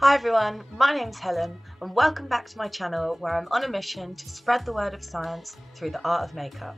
Hi everyone, my name's Helen and welcome back to my channel where I'm on a mission to spread the word of science through the art of makeup.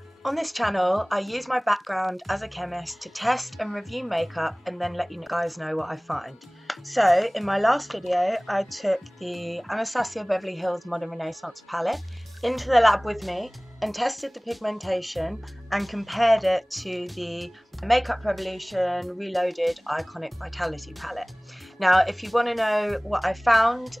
On this channel, I use my background as a chemist to test and review makeup and then let you guys know what I find. So, in my last video, I took the Anastasia Beverly Hills Modern Renaissance palette into the lab with me and tested the pigmentation and compared it to the Makeup Revolution Reloaded Iconic Vitality palette. Now, if you want to know what I found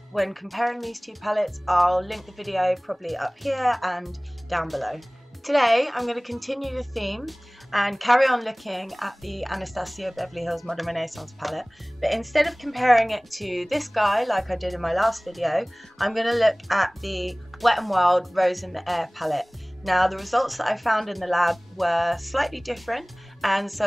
when comparing these two palettes, I'll link the video probably up here and down below. Today, I'm going to continue the theme and carry on looking at the Anastasia Beverly Hills Modern Renaissance palette. But instead of comparing it to this guy, like I did in my last video, I'm going to look at the Wet n Wild Rose in the Air palette. Now, the results that I found in the lab were slightly different, and so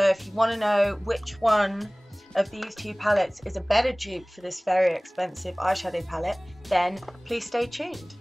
if you want to know which one of these two palettes is a better dupe for this very expensive eyeshadow palette, then please stay tuned.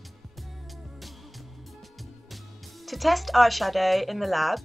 To test eyeshadow in the lab,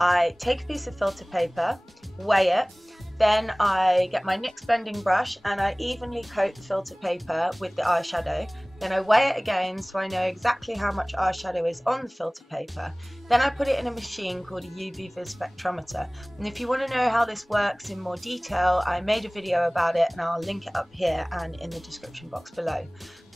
I take a piece of filter paper, weigh it, then I get my NYX blending brush and I evenly coat the filter paper with the eyeshadow. Then I weigh it again so I know exactly how much eyeshadow is on the filter paper. Then I put it in a machine called a UV vis spectrometer. And if you want to know how this works in more detail, I made a video about it and I'll link it up here and in the description box below.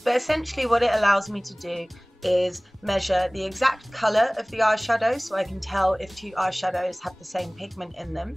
But essentially what it allows me to do is measure the exact colour of the eyeshadow so I can tell if two eyeshadows have the same pigment in them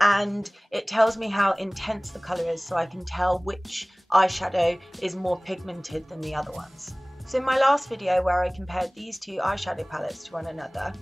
and it tells me how intense the colour is so I can tell which eyeshadow is more pigmented than the other ones. So in my last video where I compared these two eyeshadow palettes to one another,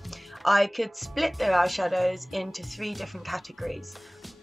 I could split the eyeshadows into three different categories.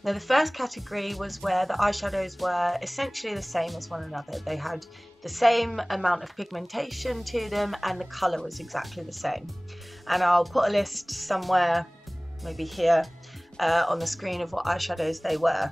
Now the first category was where the eyeshadows were essentially the same as one another. They had the same amount of pigmentation to them and the colour was exactly the same. And I'll put a list somewhere, maybe here, uh, on the screen of what eyeshadows they were.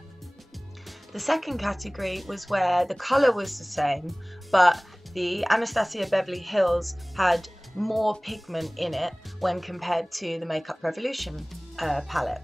The second category was where the colour was the same, but the Anastasia Beverly Hills had more pigment in it when compared to the Makeup Revolution uh, palette.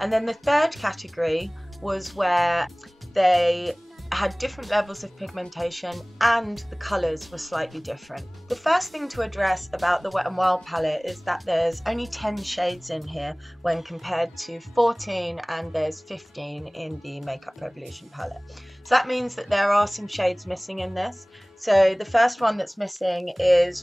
And then the third category was where they had different levels of pigmentation and the colours were slightly different. The first thing to address about the Wet n Wild palette is that there's only 10 shades in here when compared to 14 and there's 15 in the Makeup Revolution palette. So that means that there are some shades missing in this. So the first one that's missing is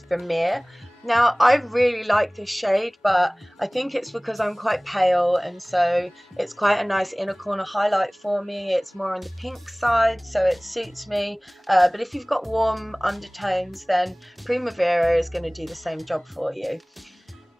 Vermeer now, I really like this shade, but I think it's because I'm quite pale, and so it's quite a nice inner corner highlight for me. It's more on the pink side, so it suits me. Uh, but if you've got warm undertones, then Primavera is going to do the same job for you.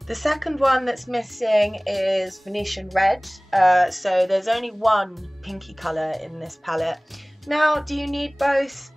The second one that's missing is Venetian Red. Uh, so there's only one pinky colour in this palette. Now, do you need both?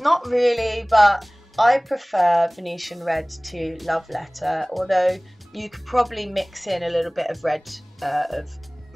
Not really, but I prefer Venetian Red to Love Letter, although you could probably mix in a little bit of red, uh, of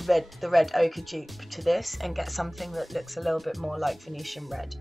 red, the red ochre dupe to this and get something that looks a little bit more like Venetian Red.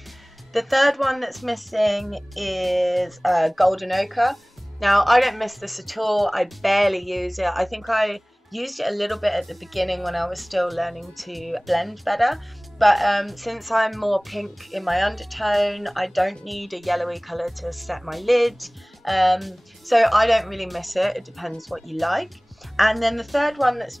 The third one that's missing is uh, Golden Ochre. Now, I don't miss this at all. I barely use it. I think I used it a little bit at the beginning when I was still learning to blend better. But um, since I'm more pink in my undertone, I don't need a yellowy colour to set my lid. Um, so I don't really miss it. It depends what you like. And then the third one that's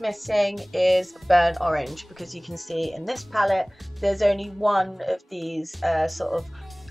missing is burnt orange because you can see in this palette there's only one of these uh, sort of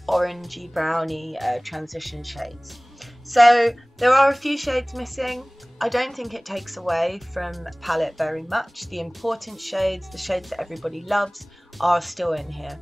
orangey browny uh, transition shades. So there are a few shades missing. I don't think it takes away from palette very much. The important shades, the shades that everybody loves, are still in here.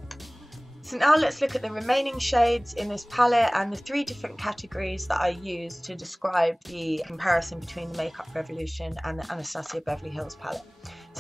So now let's look at the remaining shades in this palette and the three different categories that I use to describe the comparison between the Makeup Revolution and the Anastasia Beverly Hills palette.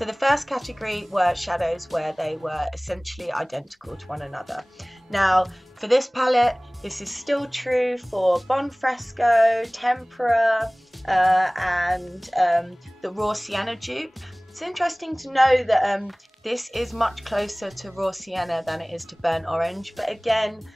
So the first category were shadows where they were essentially identical to one another. Now for this palette, this is still true for Buon Fresco, Tempera, uh, and um, the Raw Sienna dupe. It's interesting to know that um, this is much closer to Raw Sienna than it is to Burnt Orange, but again,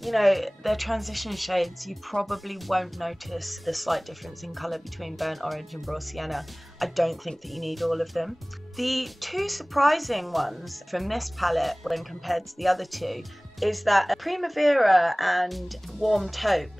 you know, they're transition shades. You probably won't notice the slight difference in colour between burnt orange and raw sienna. I don't think that you need all of them. The two surprising ones from this palette when compared to the other two is that Primavera and Warm Taupe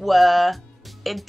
were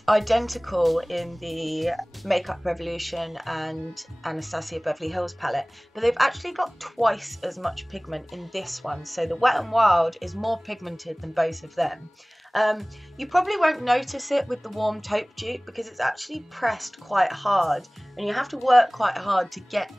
identical in the Makeup Revolution and Anastasia Beverly Hills palette, but they've actually got twice as much pigment in this one. So the Wet n Wild is more pigmented than both of them. Um, you probably won't notice it with the warm taupe dupe because it's actually pressed quite hard and you have to work quite hard to get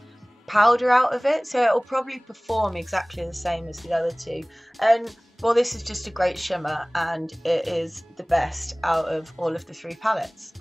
powder out of it so it'll probably perform exactly the same as the other two and well, this is just a great shimmer and it is the best out of all of the three palettes.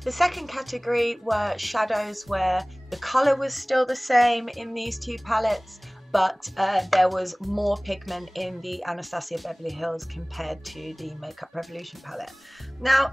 The second category were shadows where the colour was still the same in these two palettes but uh, there was more pigment in the Anastasia Beverly Hills compared to the Makeup Revolution palette. Now,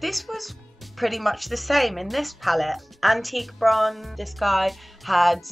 this was pretty much the same in this palette. Antique Bronze, this guy had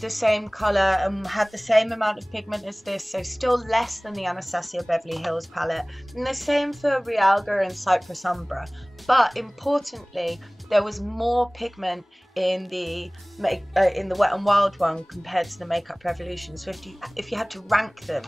the same colour and had the same amount of pigment as this, so still less than the Anastasia Beverly Hills palette. And the same for Realgar and Cyprus Umber. But importantly, there was more pigment in the make uh, in the Wet and Wild one compared to the Makeup Revolution. So if you if you had to rank them,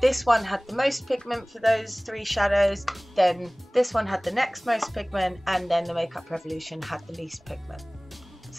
this one had the most pigment for those three shadows, then this one had the next most pigment, and then the Makeup Revolution had the least pigment.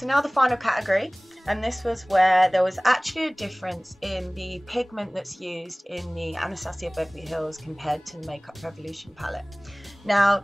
So now the final category, and this was where there was actually a difference in the pigment that's used in the Anastasia Beverly Hills compared to the Makeup Revolution palette. Now,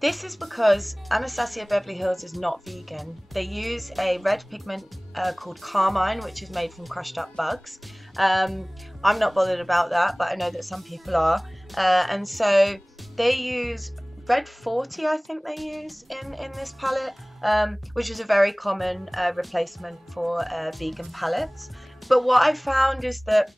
this is because Anastasia Beverly Hills is not vegan. They use a red pigment uh, called carmine, which is made from crushed up bugs. Um, I'm not bothered about that, but I know that some people are. Uh, and so they use red 40, I think they use in, in this palette um, which is a very common uh, replacement for uh, vegan palettes. But what I found is that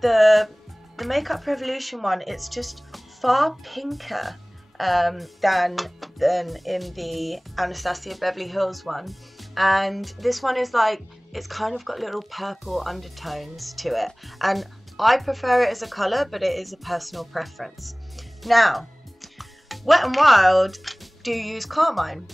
the the Makeup Revolution one, it's just far pinker um, than than in the Anastasia Beverly Hills one, and this one is like it's kind of got little purple undertones to it, and I prefer it as a colour, but it is a personal preference. Now, Wet and Wild do use carmine,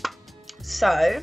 so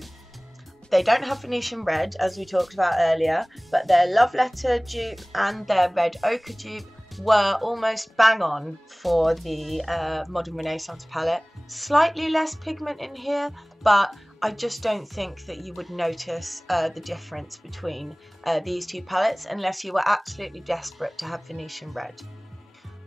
they don't have Venetian red, as we talked about earlier, but their love letter dupe and their red ochre dupe were almost bang on for the uh, Modern Renaissance palette. Slightly less pigment in here, but I just don't think that you would notice uh, the difference between uh, these two palettes unless you were absolutely desperate to have Venetian red.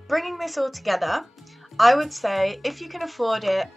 Bringing this all together, I would say if you can afford it,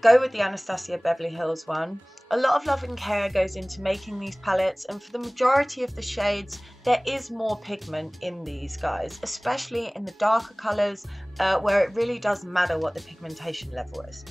go with the Anastasia Beverly Hills one. A lot of love and care goes into making these palettes and for the majority of the shades there is more pigment in these guys, especially in the darker colours uh, where it really does matter what the pigmentation level is.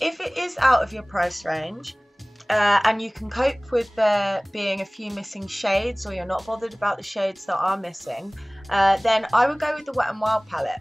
If it is out of your price range, uh, and you can cope with there being a few missing shades or you're not bothered about the shades that are missing, uh, then I would go with the Wet n Wild palette.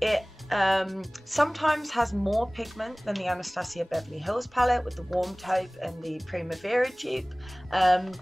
It um, sometimes has more pigment than the Anastasia Beverly Hills palette with the warm taupe and the Primavera dupe. Um,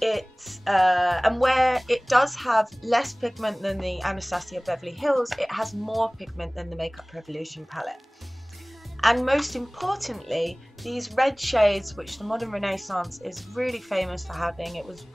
it's uh, and where it does have less pigment than the Anastasia Beverly Hills, it has more pigment than the Makeup Revolution palette. And most importantly, these red shades, which the Modern Renaissance is really famous for having, it was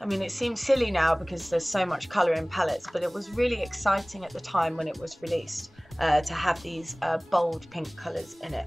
I mean, it seems silly now because there's so much colour in palettes, but it was really exciting at the time when it was released uh, to have these uh, bold pink colours in it.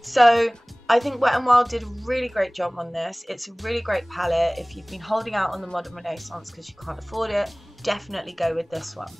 So I think Wet n Wild did a really great job on this. It's a really great palette. If you've been holding out on the Modern Renaissance because you can't afford it, definitely go with this one.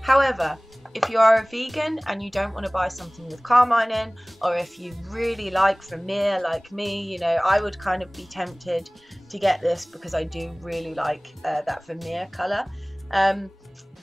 However, if you are a vegan and you don't want to buy something with carmine in, or if you really like Vermeer like me, you know, I would kind of be tempted to get this because I do really like uh, that Vermeer colour. Um,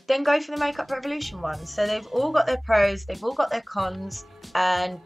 then go for the Makeup Revolution one. So they've all got their pros, they've all got their cons, and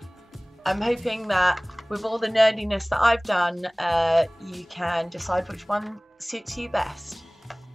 I'm hoping that with all the nerdiness that I've done, uh, you can decide which one suits you best.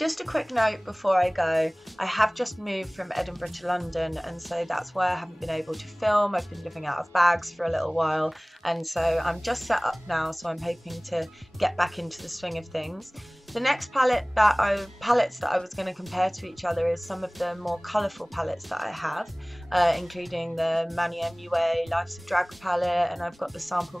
Just a quick note before I go, I have just moved from Edinburgh to London and so that's why I haven't been able to film. I've been living out of bags for a little while and so I'm just set up now so I'm hoping to get back into the swing of things. The next palette that I palettes that I was going to compare to each other is some of the more colourful palettes that I have, uh, including the Manny MUA Life's a Drag palette, and I've got the Sample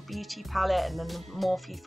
Beauty palette, and then the Morphe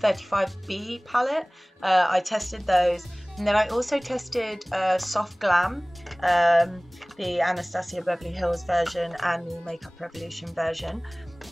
35B palette. Uh, I tested those, and then I also tested uh, Soft Glam, um, the Anastasia Beverly Hills version, and the Makeup Revolution version.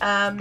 Um,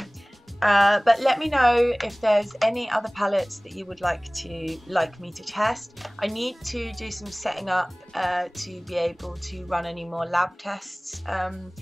uh, but let me know if there's any other palettes that you would like to like me to test. I need to do some setting up uh, to be able to run any more lab tests um,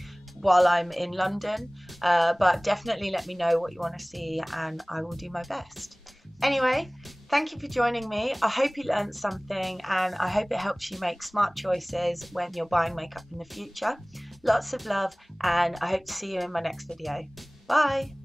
while I'm in London. Uh, but definitely let me know what you want to see and I will do my best. Anyway, thank you for joining me. I hope you learned something and I hope it helps you make smart choices when you're buying makeup in the future. Lots of love and I hope to see you in my next video. Bye!